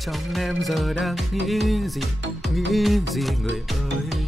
trong em giờ đang nghĩ gì nghĩ gì người ơi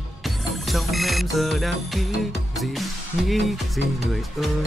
trong em giờ đang nghĩ gì nghĩ gì người ơi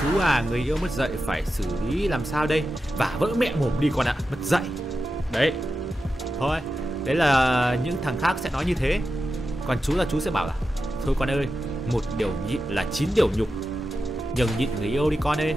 Chú à, người yêu mất dậy phải xử lý làm sao đây? Vả vỡ mẹ mồm đi con ạ, mất dậy. Đấy. Thôi, đấy là những thằng khác sẽ nói như thế. Còn chú là chú sẽ bảo là Thôi con ơi, một điều nhịn là chín điều nhục. Nhường nhịn người yêu đi con ơi.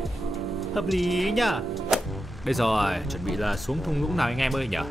Hợp lý nhá bây giờ chuẩn bị là xuống thung lũng nào anh em ơi nhở?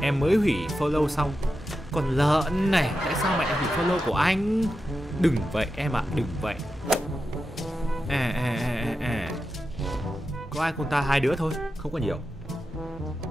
Em mới hủy follow xong. Còn lợn này, tại sao mẹ hủy follow của anh? Đừng vậy em ạ, đừng vậy. À, à, à, à. à. Có ai cùng ta hai đứa thôi, không có nhiều.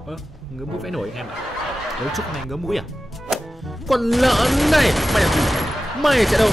Ơ, ngứa mũi vẽ nổi anh em ạ. Nấu chúc này ngứa mũi à? con lợn này mày là gì mày chạy đâu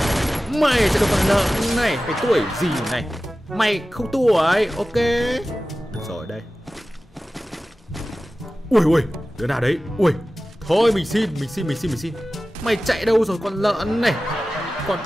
mày chạy đâu con lợn này cái tuổi gì này mày không tuổi à ok rồi đây ui ui, đứa nào đấy? Ui, thôi mình xin mình xin mình xin mình xin. Mày chạy đâu rồi con lợn này? Con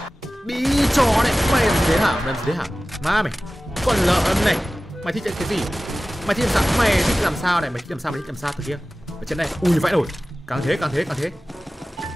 bí chó này. Mày làm gì thế hả? Mày làm gì thế hả? Má mày, con lợn này. Mày thích chạy cái gì? Mày thích làm sao? Mày thích làm sao này? Mày thích làm sao? Mày thích làm sao? Từ kia. Ở trên này. Ui, vãi rồi càng thế càng thế càng thế.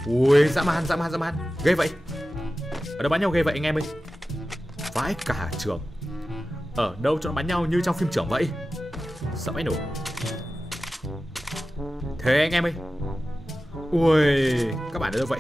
Ui, dã man dã man dã man. Ghê vậy. Ở đâu bắn nhau ghê vậy anh em ơi? Vãi cả trường. Ở đâu cho nó bắn nhau như trong phim trưởng vậy? Sợ vãi nổ thế anh em ơi. Ui các bạn ở đâu vậy?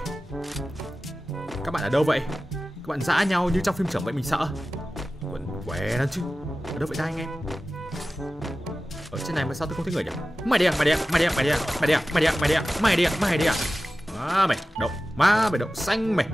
Các bạn ở đâu vậy? Các bạn dã nhau như trong phim trưởng vậy mình sợ. Quần què lắm chứ. Ở đâu vậy ta anh em? Ở trên này mà sao tôi không thấy người nhỉ? Mày đi à mày đi à mày đi à mày đi à mày đi à mày đi à mày đi à mày đi à mày đi à má mày động, má mày động xanh mày.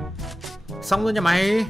Xong rồi nha Mày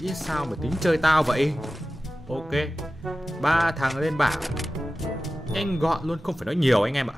nghĩ sao mà tính chơi tao vậy? Ok ba thằng lên bảng nhanh gọn luôn không phải nói nhiều anh em ạ.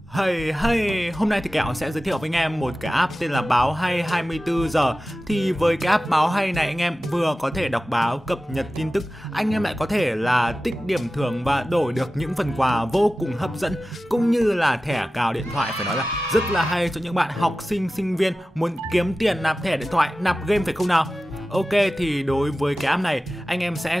Hey hey, hôm nay thì Kẹo sẽ giới thiệu với anh em một cái app tên là Báo Hay 24 giờ. Thì với cái app Báo Hay này anh em vừa có thể đọc báo, cập nhật tin tức Anh em lại có thể là tích điểm thưởng và đổi được những phần quà vô cùng hấp dẫn Cũng như là thẻ cào điện thoại phải nói là rất là hay cho những bạn học sinh, sinh viên muốn kiếm tiền nạp thẻ điện thoại, nạp game phải không nào? Ok thì đối với cái app này anh em sẽ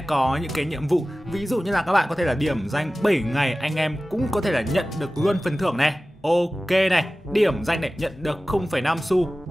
có những cái nhiệm vụ. Ví dụ như là các bạn có thể là điểm danh 7 ngày anh em cũng có thể là nhận được luôn phần thưởng này. Ok này, điểm danh này nhận được 0,5 xu.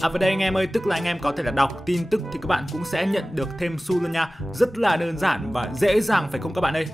À và đây anh em ơi, tức là anh em có thể là đọc tin tức thì các bạn cũng sẽ nhận được thêm xu luôn nha. Rất là đơn giản và dễ dàng phải không các bạn ơi?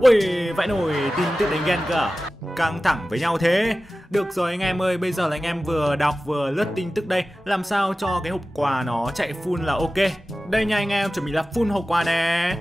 Ui, vãi nồi, tin tức đánh ghen cơ à? Căng thẳng với nhau thế. Được rồi anh em ơi, bây giờ là anh em vừa đọc vừa lướt tin tức đây. Làm sao cho cái hộp quà nó chạy full là ok? Đây nha anh em, chuẩn bị là full hộp quà nè.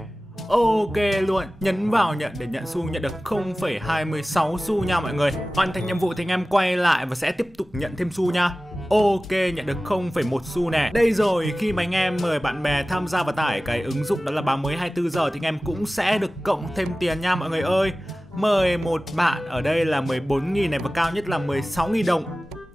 Ok luôn, nhấn vào nhận để nhận xu nhận được 0,26 xu nha mọi người. Hoàn thành nhiệm vụ thì anh em quay lại và sẽ tiếp tục nhận thêm xu nha. Ok, nhận được 0,1 xu nè. Đây rồi, khi mà anh em mời bạn bè tham gia và tải cái ứng dụng đó là báo mới 24 giờ Thì anh em cũng sẽ được cộng thêm tiền nha mọi người ơi. Mời một bạn ở đây là 14.000 này và cao nhất là 16.000 đồng.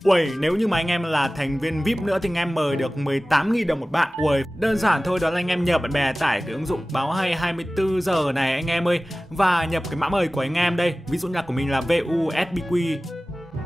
Uầy, nếu như mà anh em là thành viên VIP nữa thì anh em mời được 18.000 đồng một bạn. Uầy, đơn giản thôi đó là anh em nhờ bạn bè tải cái ứng dụng báo hay 24 giờ này anh em ơi. Và nhập cái mã mời của anh em đây Ví dụ như là của mình là VUSBQ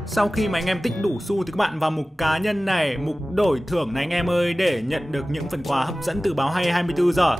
sau khi mà anh em tích đủ xu thì các bạn vào mục cá nhân này, mục đổi thưởng này anh em ơi để nhận được những phần quà hấp dẫn từ báo hay 24 giờ.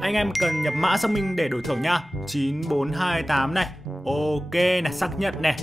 Anh em cần nhập mã xác minh để đổi thưởng nha. 9428 này. Ok này xác nhận này.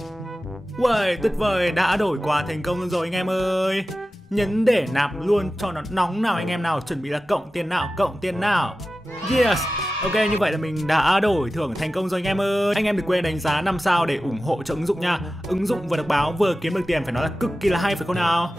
Uầy tuyệt vời đã đổi quà thành công rồi anh em ơi. Nhấn để nạp luôn cho nó nóng nào anh em nào Chuẩn bị là cộng tiền nào cộng tiền nào. Yes Ok như vậy là mình đã đổi thưởng thành công rồi anh em ơi Anh em đừng quên đánh giá 5 sao để ủng hộ cho ứng dụng nha Ứng dụng vừa được báo vừa kiếm được tiền phải nói là cực kỳ là hay phải không nào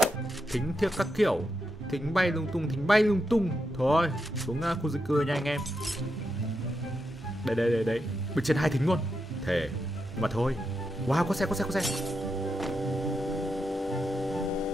thính thiếc các kiểu thính bay lung tung thính bay lung tung thôi xuống khu dân cư nha anh em đây đây đây đây bên trên hai thính luôn Thề, mà thôi wow có xe có xe có xe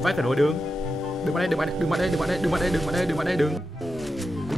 vãi cả đôi đường đừng vào đây đừng vào đây đừng vào đây đừng vào đây đừng vào đây đừng vào đây đừng vào đây đừng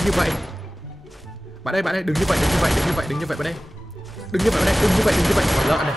như vậy bạn đây bạn đây đừng như vậy đừng như vậy đừng như vậy đừng như vậy bạn đây. Đừng như vậy bạn đây đừng như vậy đừng như vậy. Còn lợn này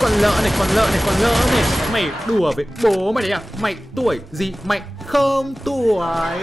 còn lợn này còn lợn này còn lợn này. Mày đùa với bố mày đấy à? Mày tuổi gì? Mày không tuổi.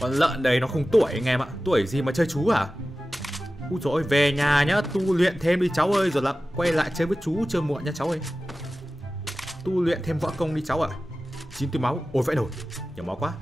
Con lợn đấy nó không tuổi anh em ạ. Tuổi gì mà chơi chú à Úi dồi ôi, về nhà nhá, tu luyện thêm đi cháu ơi. Rồi là quay lại chơi với chú chưa muộn nha cháu ơi. Tu luyện thêm võ công đi cháu ạ. À. Chín túi máu, ôi vãi nổi Nhiều máu quá.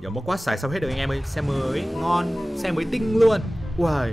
Nhiều máu quá, xài sao hết được anh em ơi Xe mới, ngon, xe mới tinh luôn. Uầy.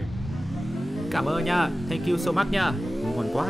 Cảm ơn nha Thank you so much nha. Ngon quá.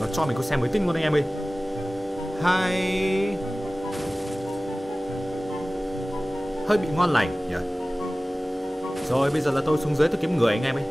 Nó cho mình con xe mới tinh luôn anh em ơi. Hay. Hơi bị ngon lành nhỉ? Rồi bây giờ là tôi xuống dưới tôi kiếm người anh em ơi.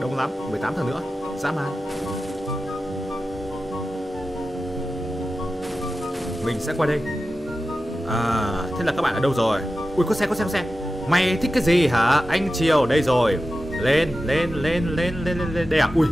Đông lắm 18 thằng nữa. Dã man. Mình sẽ qua đây. À thế là các bạn ở đâu rồi Ui có xe có xe có xe. Mày thích cái gì hả? Anh Triều đây rồi. Lên lên lên lên lên lên, lên. Đây à? Ui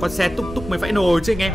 con xe túc túc mới vãi nồi chứ anh em.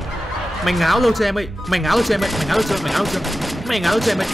Mày ngáo lâu chưa em ơi? Mày ngáo lâu chưa em ơi? Mày ngáo lâu chưa? Mày ngáo lâu chưa? Mày ngáo lâu chưa em ơi?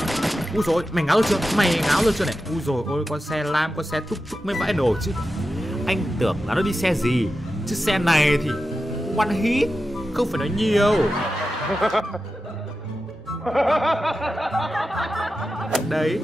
Ui rồi mày ngáo lâu chưa? Mày ngáo lâu chưa này? Ui rồi ôi con xe lam con xe túc túc mới vãi nồi chứ. Anh tưởng là nó đi xe gì? Chứ xe này thì One hit Không phải nói nhiều. Đấy.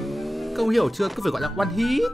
Không hiểu chưa? Cứ phải gọi là one hit.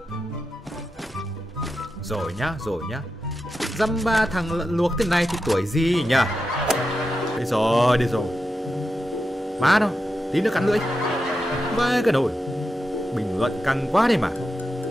Rồi nhá rồi nhá. Dăm ba thằng lợn luộc thế này thì tuổi gì nhỉ? Đây rồi đây rồi. Má đâu, Tí nữa cắn lưỡi. Vai cả nổi Bình luận căng quá đây mà.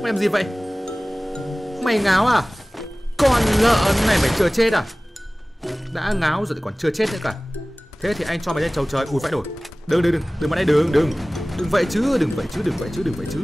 Mày làm gì vậy? Mày ngáo à? Con lợn này mày chưa chết à? Đã ngáo rồi thì còn chưa chết nữa cả. Thế thì anh cho mày lên chầu trời, Ui vãi đổi. Đừng đừng đừng Đừng mà đây đừng đừng Đừng vậy chứ Đừng vậy chứ Đừng vậy chứ Đừng vậy chứ.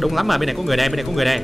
Đông lắm mà bên này có người này Bên này có người này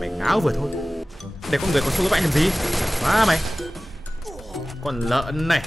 Mày ngáo vừa thôi. Để có người còn xuống bạn làm gì? Quá mày. Con lợn này.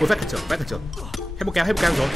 Ôi vét thằng trưởng Vét thằng trưởng Hết một keo hết một keo rồi.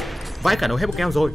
Vãi cả đầu hết một keo rồi.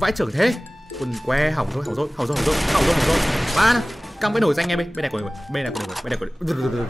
Vãi trưởng thế. Quần que hỏng rồi hỏng rồi hỏng rồi hỏng rồi hỏng rồi hỏng rồi. Ba Căng với nổi danh em đi, Bên này có người Bên này có người Bên này có người.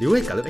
Líu hết cả lưỡi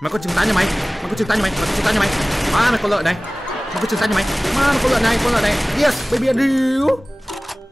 Mày có trứng tá nhà mày. Mày có trứng tá nhà mày. Mày có trứng tá nhà mày. Má mày con lợn này. Mày có trứng tá nhà mày. Má mày con lợn này Con lợn này. Yes baby liu,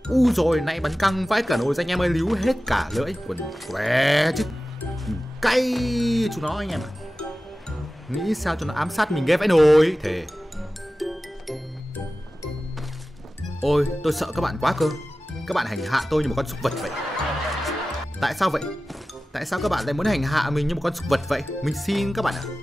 U rồi nãy bắn căng vãi cả nồi anh em ơi líu hết cả lưỡi. Quần què chứ. Cay chúng nó anh em ạ. Nghĩ sao cho nó ám sát mình ghê vãi nồi thế, Ôi tôi sợ các bạn quá cơ. Các bạn hành hạ tôi như một con súc vật vậy. Tại sao vậy? Tại sao các bạn lại muốn hành hạ mình như một con súc vật vậy? Mình xin các bạn ạ. À.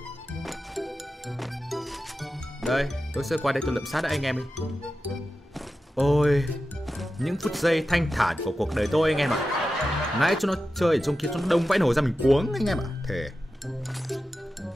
Đây, tôi sẽ qua đây tôi lượm sát anh em đi Ôi, Những phút giây thanh thản của cuộc đời tôi anh em ạ. À. Nãy cho nó chơi ở trong kia cho nó đông vãi nổi ra mình cuống anh em ạ. À. Thề.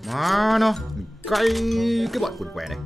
Má nó, Mình cay cái bọn quần què này.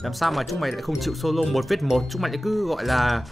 Làm sao mà chúng mày lại không chịu solo một vết một? Chúng mày lại cứ gọi là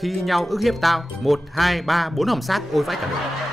Thi nhau ức hiếp tao. Một, hai, ba, bốn hòm sát, Ôi vãi cả đời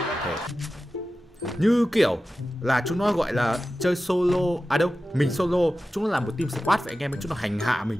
như kiểu là chúng nó gọi là chơi solo à đâu, mình solo, chúng nó làm một team squad vậy anh em ấy, chúng nó hành hạ mình.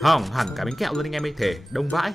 Hỏng hẳn cả bánh kẹo luôn anh em ấy thể đông vãi.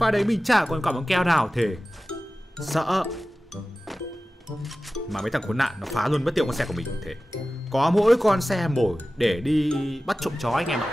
Pha đấy mình chả còn cả bánh keo nào thể sợ. Mà mấy thằng khốn nạn, nó phá luôn mất tiêu con xe của mình thể có mỗi con xe mồi để đi bắt trộm chó anh em ạ.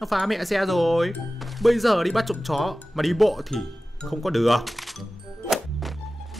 Nó phá mẹ xe rồi. Bây giờ đi bắt trộm chó, mà đi bộ thì không có được.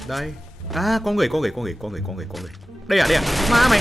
Đây. À có người có người có người có người có người có người. Đây à đây à. Má mày.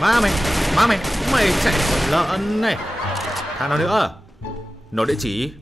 Má mày. Má mày. Mày chạy lợn này. Thằng nào nữa. Nó địa chỉ.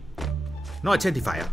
Nó ở trên thì phải à?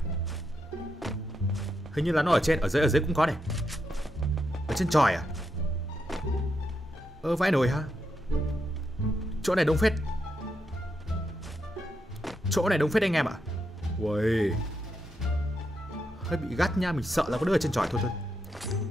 Hình như là nó ở trên, Ở dưới ở dưới cũng có này. Ở trên tròi à? Ơ, vãi nồi ha Chỗ này đông phết. Chỗ này đông phết anh em ạ. À? Uầy hơi bị gắt nha, mình sợ là có đứa ở trên tròi thôi thôi.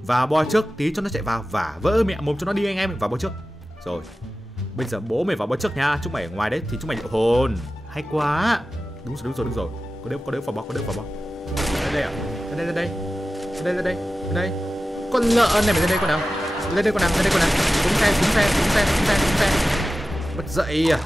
Và bo trước, tí cho nó chạy vào và vỡ mẹ mồm cho nó đi anh em mình vào bo trước. Rồi, bây giờ bố mày vào bo trước nha, chúng mày ở ngoài đấy thì chúng mày liệu hồn. Hay quá. Đúng rồi đúng rồi đúng rồi. Có đứa có đứa vào bo có đứa vào bo đây đây à đây. Đây đây đây đây đây đây. Con lợn này mày lên đây con nào? Lên đây con nào lên đây con nào? Xuống xe xuống xe xuống xe xuống xe xuống xe. Mất dậy à.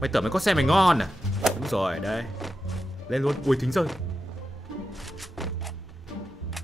Mày tưởng mày có xe mày ngon à? Đúng rồi đây lên luôn. Ui, thính rồi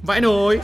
Vãi nồi.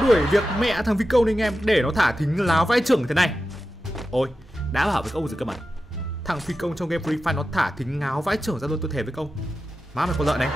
Đuổi việc mẹ thằng phi công này anh em Để nó thả thính láo vãi trưởng thế này. Ôi đã bảo với ông rồi cơ mà. Thằng phi công trong game Free Fire nó thả thính ngáo vãi trưởng ra luôn tôi thề với công Má mày con lợn này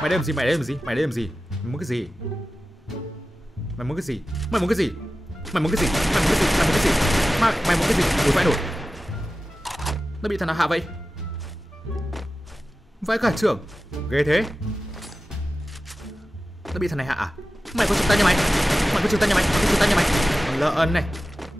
Mày đây làm gì mày đây làm gì mày đây làm gì? Mày muốn cái gì? Mày muốn cái gì? Mày muốn cái gì? Mày muốn cái gì? Mày muốn cái gì? Mày muốn cái gì? Mày, mày muốn cái gì? Ui vãi nổi Nó bị thằng nào hạ vậy? Vãi cả trưởng. Ghê thế. Nó bị thằng này hạ à? Mày có chụp tay nha mày Mày có chụp tay nha mày Mày có chụp tay nha mày Còn lợn này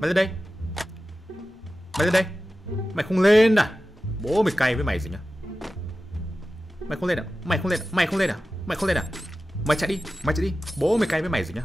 Mày lên đây Mày lên đây Mày không lên à Bố mày cay với mày gì nhá Mày không lên à? Mày không lên à? Mày không lên à? Mày không lên à? Mày chạy đi, mày chạy đi. Bố mày cay với mày gì nhá.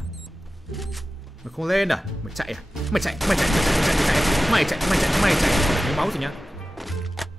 Mày không lên à? Mày chạy à? Mày chạy, mày chạy, mày chạy, mày chạy, mày chạy. Mày chạy, mày chạy, mày chạy. Máu gì nhá.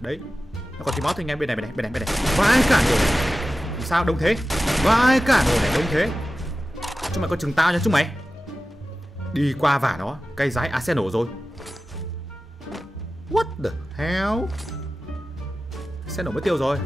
Đấy. Nó còn thiếu máu thôi anh em bên này bên này bên này bên này. Vãi cả rồi. Làm sao đông thế? Vãi cả rồi này đông thế. Chúng mày có chừng tao nha chúng mày. Đi qua vả nó, cây rái Arsenal rồi. What the hell? Arsenal mới tiêu rồi.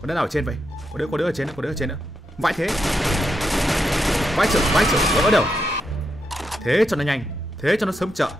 Có đứa nào ở trên vậy? Có đứa có đứa ở trên nữa, có đứa ở trên nữa. Vãi thế. Vãi trưởng, vãi trưởng, vỡ đầu. Thế cho nó nhanh, thế cho nó sớm trợ.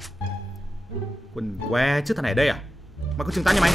Quần que chứ thằng này ở đây à? Mày có chừng tao nha mày.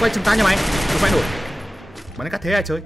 Quay chừng tao nha mày. Đừng phải nổi. Bắn cắt thế ai chơi?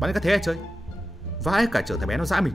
Bắn cắt thế ai chơi? Vãi cả trưởng thằng bé nó dã mình.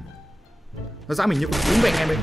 Nó dã mình như con cún vậy anh em ơi.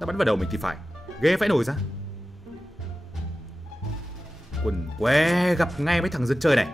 Nó bắn vào đầu mình thì phải. Ghê phải nổi ra. Quần que gặp ngay mấy thằng dân chơi này.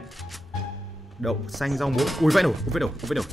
Đậu xanh rau muống. Ui vãi nổi ui vãi nổi ui vãi nổi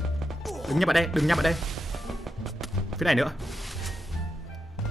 Đừng nhắm vào đây, đừng nhắm vào đây. Phía này nữa.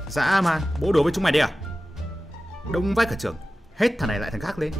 Dã man, bố đùa với chúng mày đi à? Đông vãi cả trường. Hết thằng này lại thằng khác lên.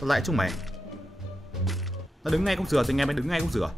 Tao lại chúng mày. Nó đứng ngay cũng rửa thì anh em đứng ngay cũng rửa.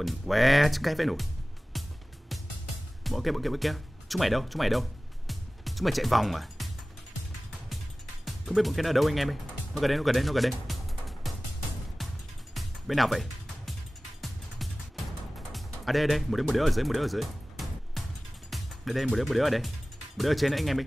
Quần què chứ cái phải nổi Bọn kia, bọn kia, bọn kia. Chúng mày đâu? Chúng mày đâu? Chúng mày chạy vòng à? Không biết bọn kia ở đâu anh em ơi Nó gần đây, nó gần đây, nó gần đây Bên nào vậy? À đây, đây, một đứa, một đứa ở dưới, một đứa ở dưới Đây, đây, một đứa, một đứa ở đây Một đứa ở trên đấy anh em ơi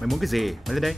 Mày muốn cái gì? Mày lên đây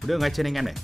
Một đứa ở ngay trên anh em này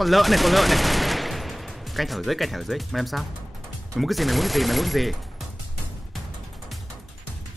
Con lợn này, con lợn này. Canh thẳng ở dưới, canh thẳng ở dưới. Mày làm sao? Mày muốn cái gì, mày muốn cái gì, mày muốn cái gì?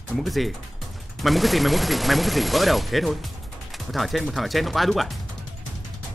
Mày muốn cái gì? Mày muốn cái gì, mày muốn cái gì, mày muốn cái gì, vỡ đầu, thế thôi. Một thằng ở trên, một thằng ở trên, nó có ai đúc à?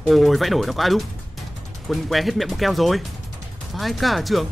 Ôi, vãi nổi, nó có ai đúc. Quân que hết miệng bốc keo rồi. Vãi cả trường.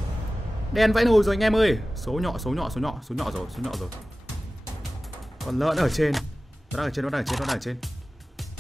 Đen vãi nồi rồi anh em ơi. Số nhỏ, số nhỏ, số nhỏ, số nhỏ rồi, số nhỏ rồi. Còn lợn ở trên. Nó đang ở trên, nó đang ở trên, nó đang ở trên.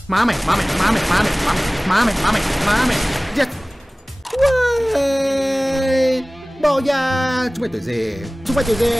Má mày, má mày, má mày, má mày, má mày, má mày, má mày, má mày Yes. Uầy, Bỏ ra. Chúng mày tuổi gì Chúng mày tuổi gì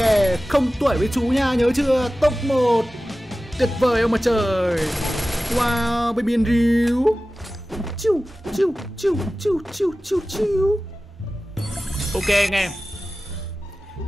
Không tuổi với chú nha nhớ chưa? Top 1 Tuyệt vời ông mà trời. Wow baby and rìu Chiu chiu chiu chiu chiu chiu chiu. Ok anh em.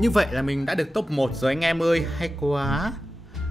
Như vậy là mình đã được top 1 rồi anh em ơi. Hay quá.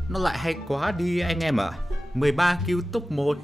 Nó lại hay quá đi anh em ạ à. 13 kill top 1